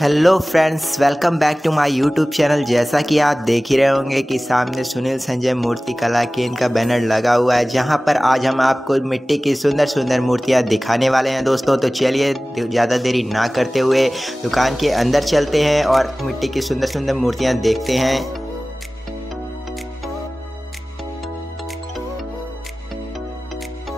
Hello friends welcome back to my YouTube channel जैसा कि आप देख ही रहे होंगे कि सामने सुनील संजय मूर्ति कला के इनका बैनर लगा हुआ है, जहाँ पर आज हम आपको मिट्टी की सुंदर सुंदर मूर्तियाँ दिखाने वाले हैं दोस्तों। तो चलिए, ज़्यादा देरी ना करते हुए दुकान के अंदर चलते हैं और मिट्टी की सुंदर सुंदर मूर्तियाँ देखते हैं।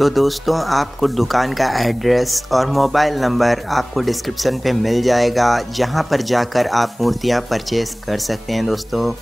तो दोस्तों, आपको दुकान का एड्रेस और मोबाइल नंबर आपको डिस्क्रिप्शन पे मिल जाएगा, जहाँ पर जाकर आप मूर्तियाँ परचेज़ कर सकते हैं दोस्तों।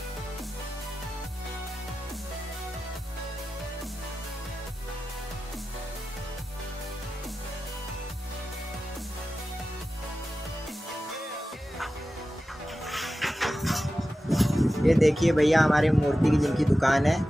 ये देखिए भैया, हमारे मूर्ति की जिनकी दुकान है।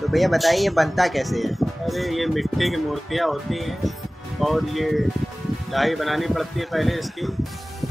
तो भैया, बताइए बनता कैसे है? अरे, ये मिट्टी की मूर्तियाँ होती हैं और ये डाई बनानी पड़ती है पहले इसकी।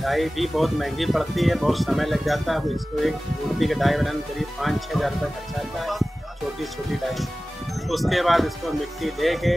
डाई भी बहुत महँगी पड़ती है, बहुत समय लग जाता है। अब इसको एक मूर्ति की डाई बनाने करीब पाँच छः हज़ार रुपये खर्चा आता है छोटी छोटी डाई। उसके बाद इसको मिट्टी दे के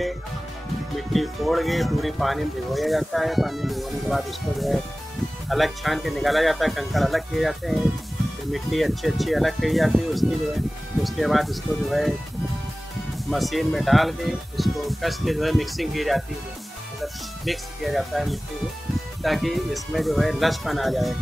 मिट्टी फोड़ के पूरी पानी में भिगोया जाता है। पानी भिगोने के बाद उसको जो है अलग छान के निकाला जाता है, कंकड़ अलग किए जाते हैं। फिर मिट्टी अच्छी अच्छी अलग की जाती है उसकी जो है। उसके बाद उसको जो है मशीन में डाल के उसको कस के जो है मिक्सिंग की जाती है। मतलब मिक्स किया जाता है मिट्टी को, ताकि इसमें जो है लसपन आ जाए।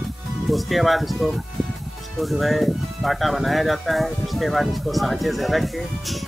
उसके बाद इसको उसको जो है पाटा बनाया जाता है। उसके बाद इसको सांचे से रख के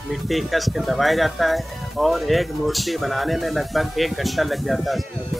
मिट्टी कस के दबाया जाता है और एक मूर्ति बनाने में लगभग एक घंटा लग जाता है।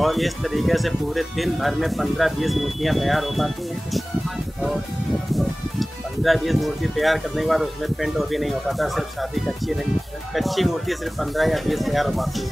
और इस तरीके से पूरे दिन भर में पंद्रह बीस मूर्तियाँ तैयार हो पाती हैं। और पंद्रह बीस मूर्ति तैयार करने के बाद उसमें पेंट और भी नहीं हो पाता, सिर्फ़ शादी कच्ची नहीं कच्ची मूर्ति सिर्फ़ पंद्रह या बीस तैयार हो पाती है।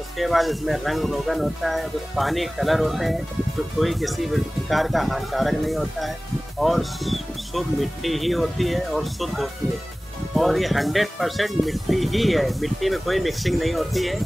उसके बाद इसमें रंग रोगन होता है, जो पानी कलर होते हैं, जो कोई किसी प्रकार का हानिकारक नहीं होता है, और शुद्ध मिट्टी ही होती है और शुद्ध होती है। और ये हंड्रेड परसेंट मिट्टी ही है, मिट्टी में कोई मिक्सिंग नहीं होती है,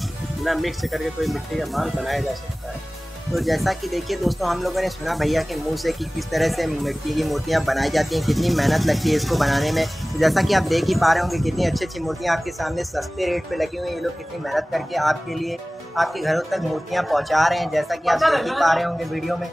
ना मिक्स करके कोई मिट्टी का माल बनाया जा सकता है। तो जैसा कि देखिए दोस्तों हम लोगों ने सुना भैया के मुँह से कि किस तरह से मिट्टी की मूर्तियाँ बनाई जाती हैं कितनी मेहनत लगती है इसको बनाने में। तो जैसा कि आप देख ही पा रहे होंगे कितनी अच्छी अच्छी मूर्तियाँ आपके सामने सस्ते रेट पर लगी हुई हैं। ये लोग कितनी मेहनत करके आपके लिए आपके घरों तक मूर्तियाँ पहुँचा रहे हैं जैसा कि आप देख ही पा रहे होंगे वीडियो में।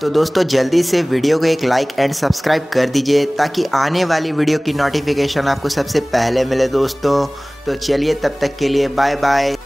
तो दोस्तों जल्दी से वीडियो को एक लाइक एंड सब्सक्राइब कर दीजिए ताकि आने वाली वीडियो की नोटिफिकेशन आपको सबसे पहले मिले दोस्तों। तो चलिए तब तक के लिए बाय बाय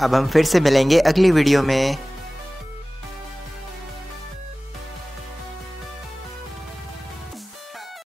अब हम फिर से मिलेंगे अगली वीडियो में।